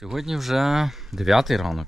Сьогодні вже дев'ятий ранок.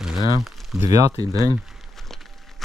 Вже дев'ятий день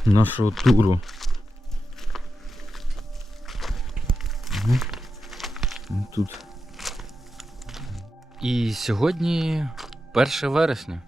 нашого туру. Тут. І сьогодні 1 вересня.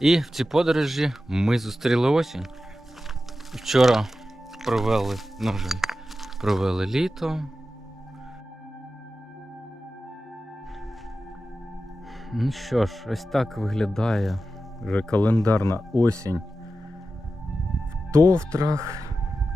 І в цій подорожі ми зустріли осінь. Вчора провели, на провели літо. Ну що ж, ось так виглядає вже календарна осінь в Товтрах.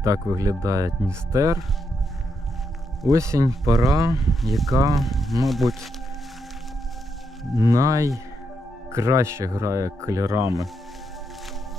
Так виглядає Дністер. Осінь пора, яка, мабуть, найкраще грає кольорами.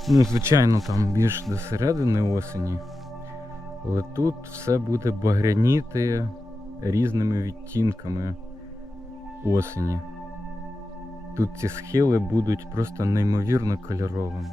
Ну, звичайно, там більш до середини осені. Але тут все буде багряніти різними відтінками осені. Тут ці схили будуть просто неймовірно кольоровими.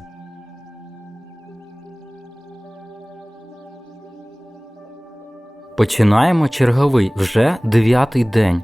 Починаємо черговий вже дев'ятий день.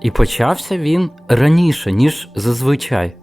І почався він раніше, ніж зазвичай.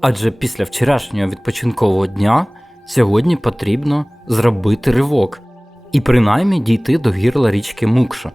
Адже після вчорашнього відпочинкового дня сьогодні потрібно зробити ривок і принаймні дійти до гірла річки Мукша.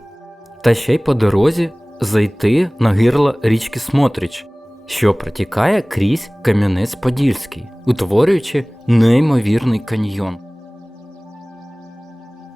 Та ще й по дорозі зайти на гирло річки Смотрич, що протікає крізь Кам'янець Подільський, утворюючи неймовірний каньйон.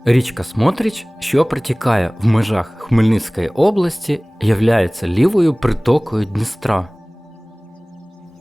Річка Смотрич, що протікає в межах Хмельницької області, являється лівою притокою Дністра.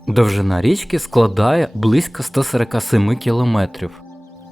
Довжина річки складає близько 147 кілометрів.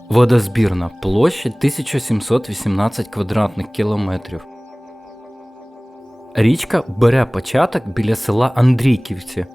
Водозбірна площа 1718 квадратних кілометрів. Річка бере початок біля села Андрійківці.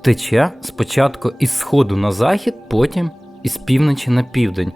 Тече спочатку із сходу на захід, потім із півночі на південь.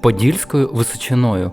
Подільською височиною.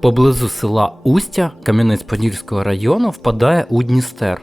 Поблизу села Устя Кам'янець-Подільського району впадає у Дністер.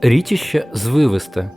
Річище звивисте.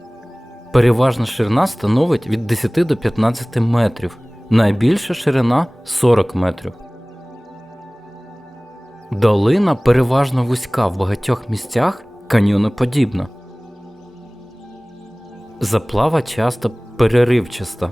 Переважна ширина становить від 10 до 15 метрів. Найбільша ширина 40 метрів. Долина переважно вузька в багатьох місцях каньйоноподібна. Заплава часто переривчаста,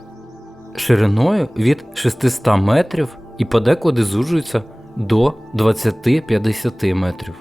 шириною від 600 метрів і подекуди зужується до 20-50 метрів.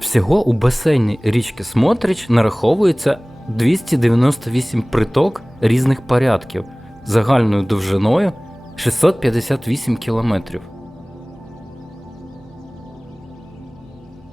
Всього у басейні річки Смотрич нараховується 298 приток різних порядків загальною довжиною 658 кілометрів.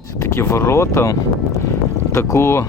Це такі ворота, таку,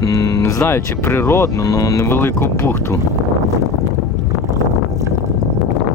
не знаю чи природну, але невелику бухту.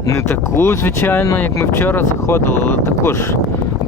Не таку, звичайно, як ми вчора заходили, але також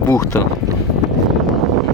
бухта.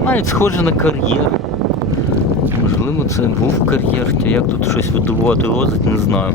Навіть схоже на кар'єр. Це був кар'єр, чи як тут щось видувати возить, не знаю.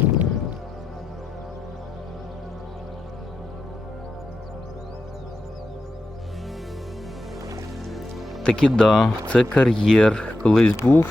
Таки да, це кар'єр. Колись був,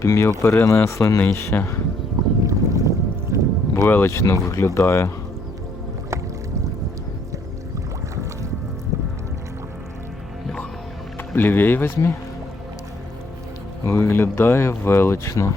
тим його перенесли нижче. Велично виглядає. Лівей візьмі. Виглядає велично.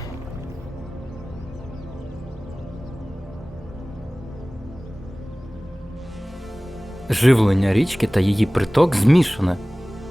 Живлення річки та її приток змішане,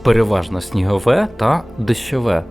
переважно снігове та дощове.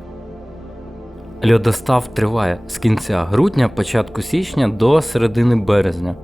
Льодостав триває з кінця грудня, початку січня до середини березня.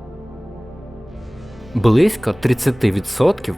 Близько 30%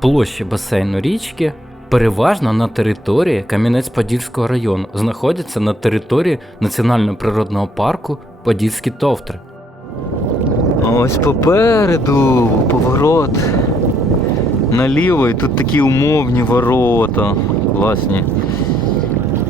площі басейну річки переважно на території Кам'янець-Подільського району, знаходяться на території Національного природного парку Подільські Товтри. Ось попереду поворот наліво, і тут такі умовні ворота. Класні.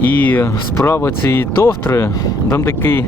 І справа цієї товтри, там такий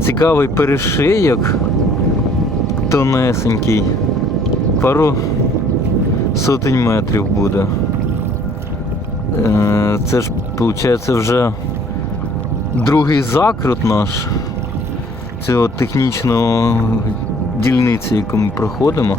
цікавий перешийок тонесенький. Пару сотень метрів буде. Е, Це ж, виходить, вже другий закрут наш цього технічного дільниці, яку ми проходимо.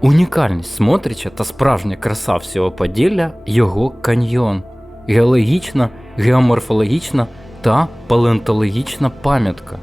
Унікальність Смотрича та справжня краса всього Поділля його каньйон, геологічна, геоморфологічна та палеонтологічна пам'ятка.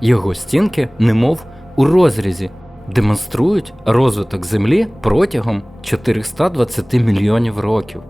Його стінки, немов у розрізі, демонструють розвиток Землі протягом 420 мільйонів років.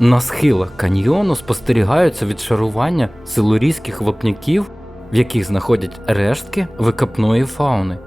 На схилах каньйону спостерігаються відшарування силурійських вапняків, в яких знаходять рештки викопної фауни.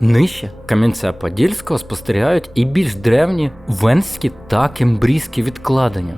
Нижче камінця Подільського спостерігають і більш древні венські та кембрійські відкладення.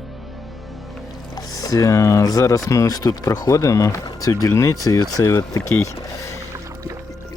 Зараз ми ось тут проходимо цю дільницю і оцей от такий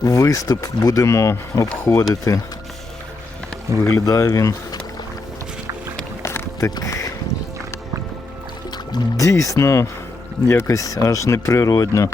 виступ будемо обходити. Виглядає він так дійсно якось аж неприродно.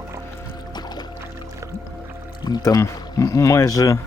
Там майже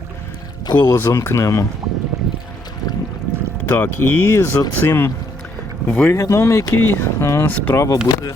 коло замкнемо. Так, і за цим вигином, який справа буде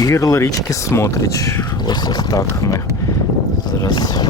гірло річки Смотрич. Ось ось так ми зараз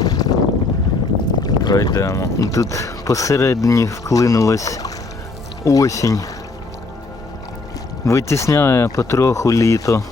пройдемо. Тут посередині вклинилась осінь. Витісняє потроху літо.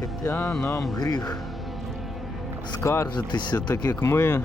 Хоча нам гріх скаржитися, так як ми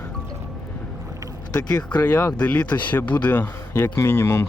в таких краях, де літо ще буде як мінімум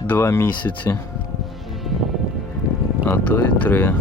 два місяці. А то і три.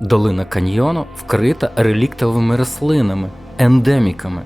Долина каньйону вкрита реліктовими рослинами, ендеміками.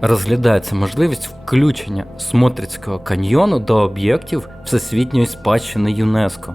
Розглядається можливість включення Смотрицького каньйону до об'єктів Всесвітньої спадщини ЮНЕСКО.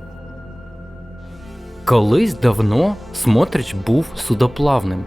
Колись давно Смотрич був судоплавним.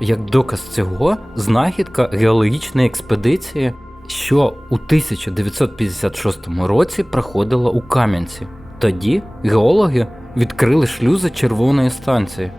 Як доказ цього, знахідка геологічної експедиції, що у 1956 році проходила у Кам'янці. Тоді геологи відкрили шлюзи червоної станції.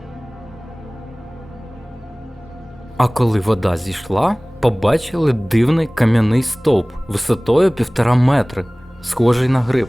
А коли вода зійшла, побачили дивний кам'яний стовп висотою півтора метри, схожий на гриб.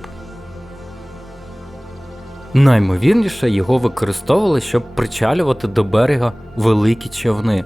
Наймовірніше його використовували, щоб причалювати до берега великі човни.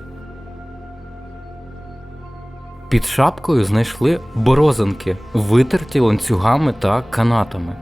Під шапкою знайшли борозинки, витерті ланцюгами та канатами.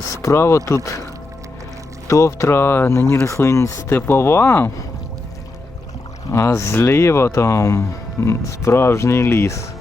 Справа тут товтра на ній рослинність степова, а зліва там справжній ліс.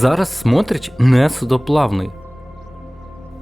Зараз Смотрич не судоплавний.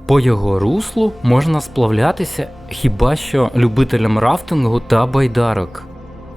По його руслу можна сплавлятися хіба що любителям рафтингу та байдарок,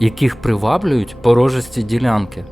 яких приваблюють порожисті ділянки.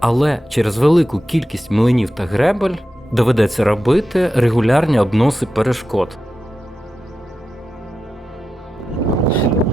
Але через велику кількість млинів та гребель доведеться робити регулярні обноси перешкод.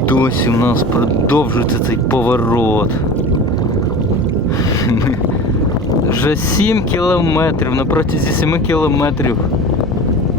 Досі в нас продовжується цей поворот. Вже 7 кілометрів, на протязі 7 кілометрів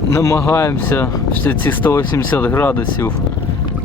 намагаємося всі ці 180 градусів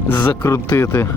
закрутити.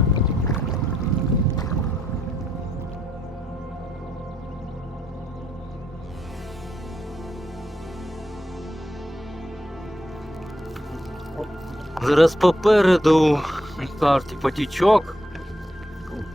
Зараз попереду на карті потічок.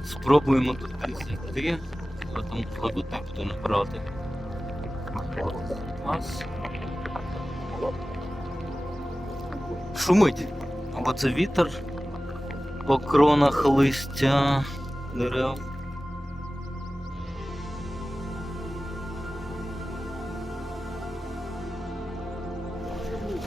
Спробуємо тут пересекти, а там буду набрати. Раз. Шумить. Або це вітер по кронах листя дерев.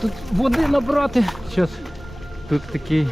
Тут води набрати. Зараз тут такий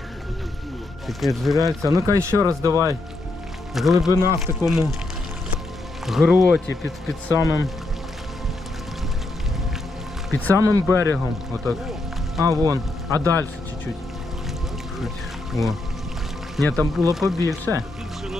таке джерельце. Ну-ка ще раз давай. Глибина в такому гроті під, під самим. Під самим берегом. Отак. А вон. А далі чуть-чуть. Ні, там було побільше. Більше,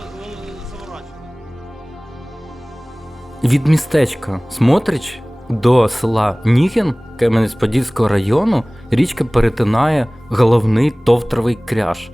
Від містечка Смотрич до села Нігін Кам'янець-Подільського району річка перетинає головний товтровий кряж.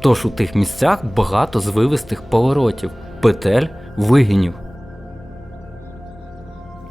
Тож у тих місцях багато звивистих поворотів, петель, вигинів.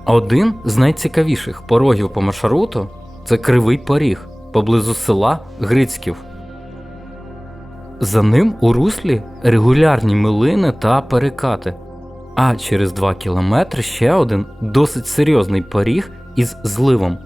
Один з найцікавіших порогів по маршруту це кривий поріг поблизу села Грицьків. За ним у руслі регулярні милини та перекати. А через 2 кілометри ще один досить серйозний поріг із зливом.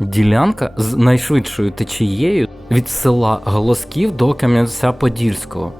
Ділянка з найшвидшою течією від села Голосків до Кам'янця-Подільського.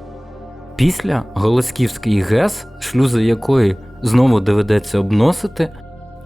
Після Голосківської ГЕС, шлюзи якої знову доведеться обносити,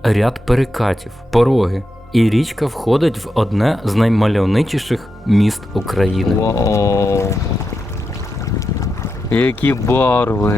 ряд перекатів, пороги, і річка входить в одне з наймальовничіших міст України. Вау. Які барви.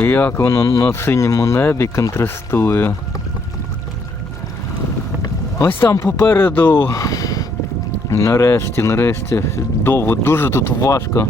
Як воно на синьому небі контрастує. Ось там попереду. Нарешті, нарешті. Довго, дуже тут важко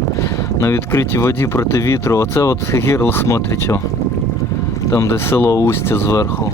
на відкритій воді проти вітру. Оце от гірло Смотрича. Там, де село Устя зверху.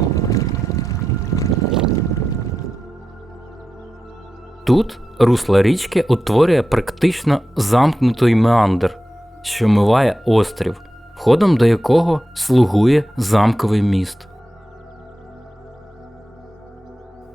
Тут русло річки утворює практично замкнутий меандр, що миває острів, входом до якого слугує замковий міст.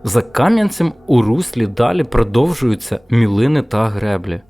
За Кам'янцем у руслі далі продовжуються мілини та греблі.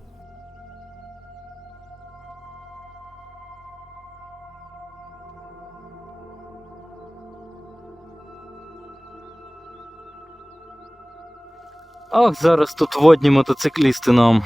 Ах, зараз тут водні мотоциклісти нам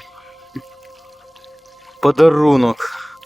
подарунок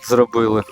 зробили.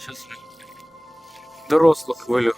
Щас дорослу хвилю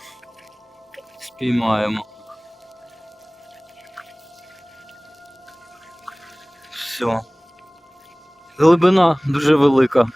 спіймаємо. Все. Глибина дуже велика.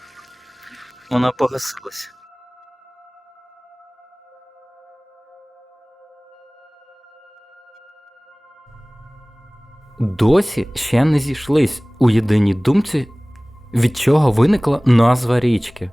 Вона погасилась. Досі ще не зійшлись у єдиній думці, від чого виникла назва річки.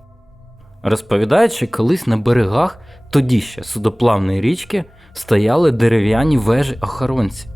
Розповідають, що колись на берегах тоді ще судоплавної річки стояли дерев'яні вежі охоронці,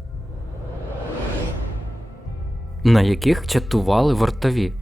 на яких чатували вартові.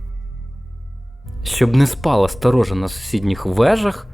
Щоб не спала сторожа на сусідніх вежах,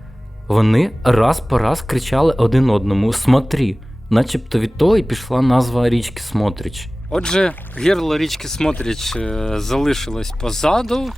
вони раз по раз кричали один одному Смотрі, начебто від того і пішла назва річки Смотрич. Отже, гірло річки Смотрич е, залишилось позаду.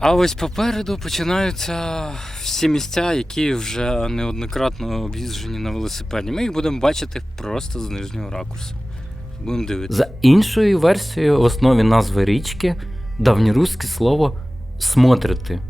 А ось попереду починаються всі місця, які вже неоднократно об'їжджені на велосипеді. Ми їх будемо бачити просто з нижнього ракурсу. Будемо дивитися. За іншою версією, в основі назви річки давньоруське слово смотрити,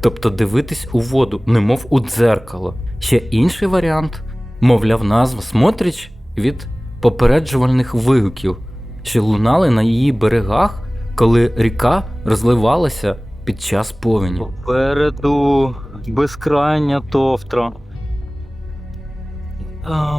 тобто дивитись у воду, немов у дзеркало. Ще інший варіант, мовляв, назва Смотрич від попереджувальних вигуків, що лунали на її берегах, коли ріка розливалася під час повені. Попереду безкрайня товтра.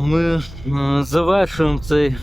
Ми е, завершуємо цей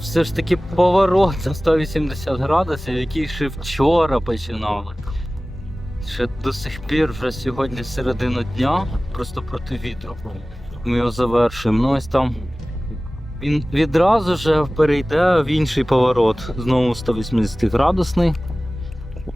все ж таки поворот на 180 градусів, який ще вчора починали. Ще до сих пір, вже сьогодні середина дня, просто проти вітру. Ми його завершуємо. Ну ось там. Він відразу ж перейде в інший поворот. Знову 180 градусний.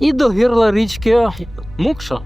І до гірла річки Мукша.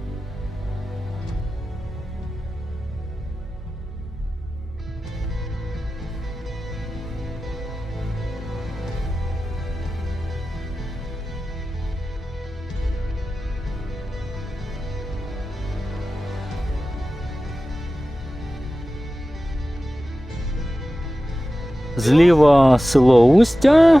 Зліва село Устя.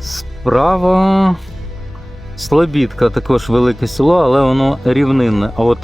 Справа Слобідка, також велике село, але воно рівнинне. А от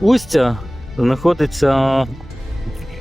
Устя знаходиться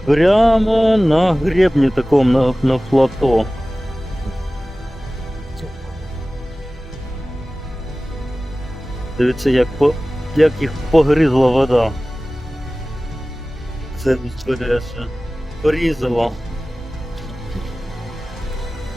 прямо на гребні такому на, на плато. Дивіться, як, по, як їх погризла вода. Це безперечно. Порізало.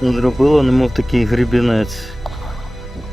Зробило немов такий грібінець.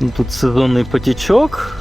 Ну, Тут сезонний потічок.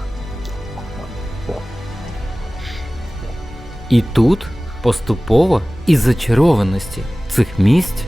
І тут поступово із зачарованості цих місць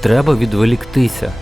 треба відволіктися.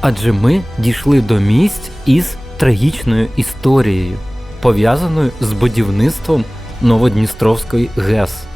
Адже ми дійшли до місць із трагічною історією, пов'язаною з будівництвом Новодністровської ГЕС.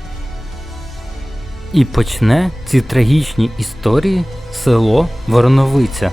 І почне ці трагічні історії село Вороновиця,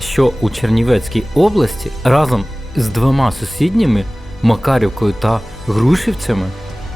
що у Чернівецькій області разом з двома сусідніми Макарівкою та Грушівцями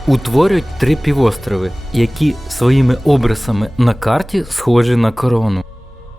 утворюють три півострови, які своїми обрисами на карті схожі на корону.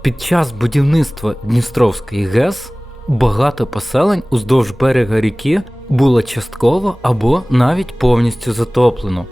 Під час будівництва Дністровської ГЕС багато поселень уздовж берега ріки було частково або навіть повністю затоплено.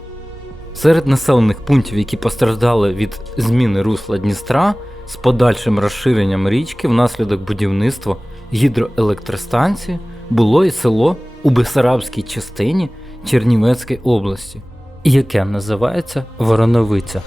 Серед населених пунктів, які постраждали від зміни русла Дністра з подальшим розширенням річки внаслідок будівництва гідроелектростанції, було і село у Бесарабській частині Чернівецької області, яке називається Вороновиця.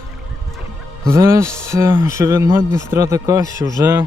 Зараз е, ширина Дністра така, що вже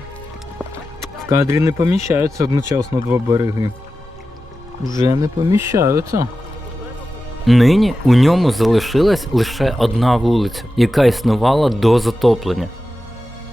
в кадрі не поміщаються одночасно два береги. Вже не поміщаються. Нині у ньому залишилась лише одна вулиця, яка існувала до затоплення.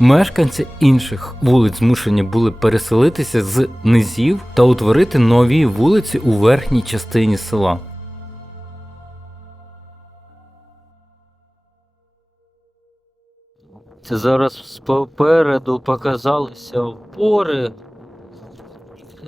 Мешканці інших вулиць змушені були переселитися з низів та утворити нові вулиці у верхній частині села. Це зараз попереду показалися опори.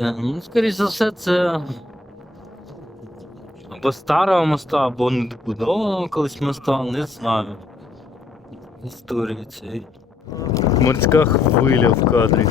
Е, Ну, скоріш за все, це або старого моста, або недобудованого колись моста, не знаю. Історії цієї. Морська хвиля в кадрі.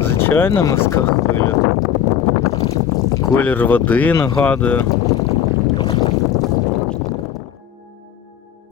Звичайна морська хвиля. Колір води нагадує.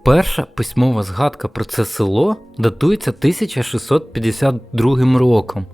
Перша письмова згадка про це село датується 1652 роком.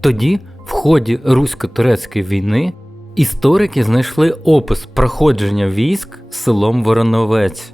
Тоді, в ході русько-турецької війни, історики знайшли опис проходження військ селом Вороновець.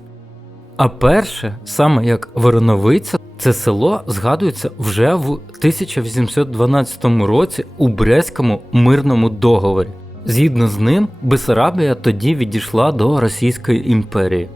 А перше, саме як Вороновиця, це село згадується вже в 1812 році у Брестському мирному договорі. Згідно з ним, Бесарабія тоді відійшла до Російської імперії.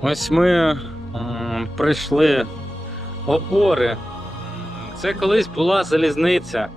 Ось ми прийшли опори. Це колись була залізниця.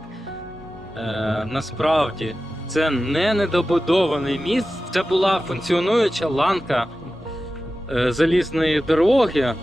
Е, насправді, це не недобудований міст, це була функціонуюча ланка е, залізної дороги е,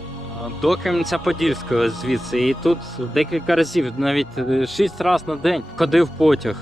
до Кам'янця-Подільського звідси. І тут декілька разів, навіть е, шість разів на день ходив потяг.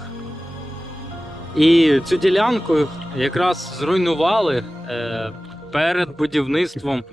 І цю ділянку якраз зруйнували е, перед будівництвом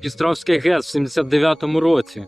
Дністровської ГЕС в 79-му році.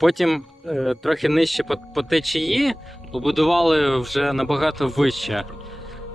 Потім е, трохи нижче по, по течії побудували вже набагато вище.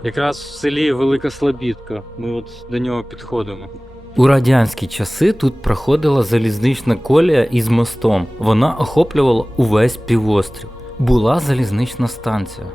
Якраз в селі Велика Слобідка. Ми от до нього підходимо. У радянські часи тут проходила залізнична колія із мостом. Вона охоплювала увесь півострів. Була залізнична станція.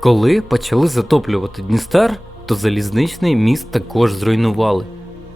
Коли почали затоплювати Дністер, то залізничний міст також зруйнували.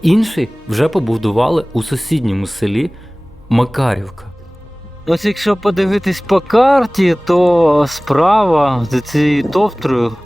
Інший вже побудували у сусідньому селі Макарівка. Ось якщо подивитись по карті, то справа за цією товтрою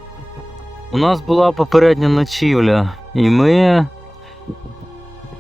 у нас була попередня ночівля. І ми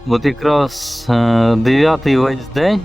от якраз е, дев'ятий весь день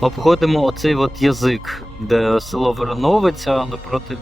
обходимо оцей от язик, де село Вороновиця напроти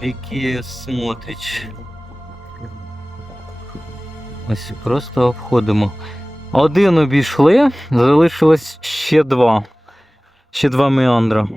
ріки Смотрич. Ось просто обходимо. Один обійшли, залишилось ще два. Ще два меандра.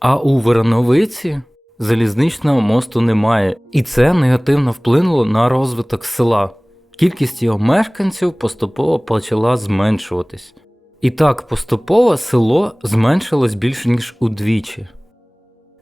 А у Вороновиці залізничного мосту немає, і це негативно вплинуло на розвиток села. Кількість його мешканців поступово почала зменшуватись. І так поступово село зменшилось більше ніж удвічі.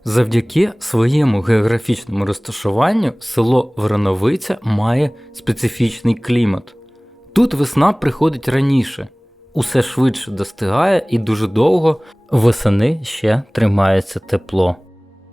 Завдяки своєму географічному розташуванню село Вороновиця має специфічний клімат. Тут весна приходить раніше, усе швидше достигає і дуже довго восени ще тримається тепло.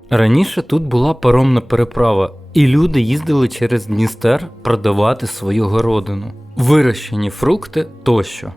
Раніше тут була паромна переправа, І люди їздили через Дністер продавати свою городину, вирощені фрукти тощо.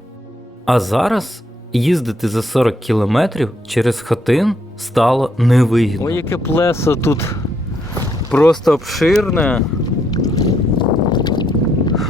А зараз їздити за 40 кілометрів через хатин стало невигідно. Ой, яке плесо тут просто обширне.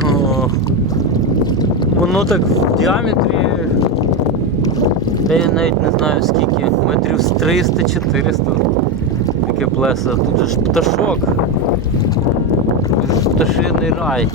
О, Воно так в діаметрі. Та я навіть не знаю скільки. Метрів з 300-400. Таке плесо. Тут же ж пташок. Тут же пташиний рай.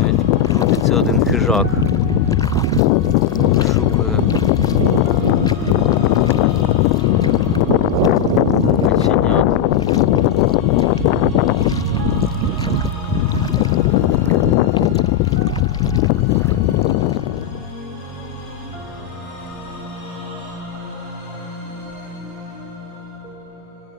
Навіть крутиться один хижак.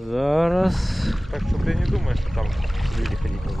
Зараз. Так что ты не думаешь, что там люди ходить будут?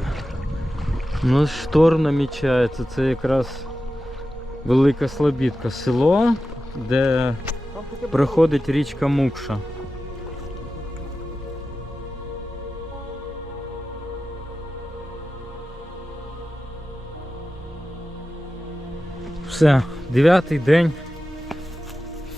Ну, шторм намічається. Це якраз велика слобідка. Село, де проходить річка Мукша. Все, дев'ятий день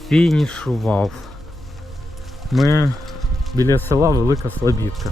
фінішував. Ми біля села Велика Слобідка.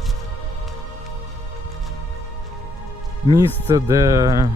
Місце, де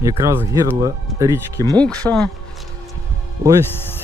якраз гірло річки Мукша. Ось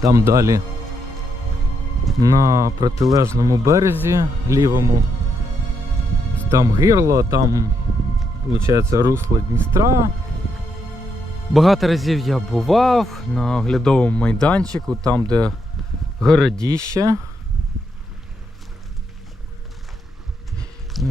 там далі на протилежному березі лівому. Там гирло, там виходить русло Дністра. Багато разів я бував на оглядовому майданчику, там де городіще.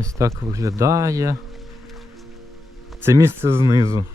Ось так виглядає. Це місце знизу.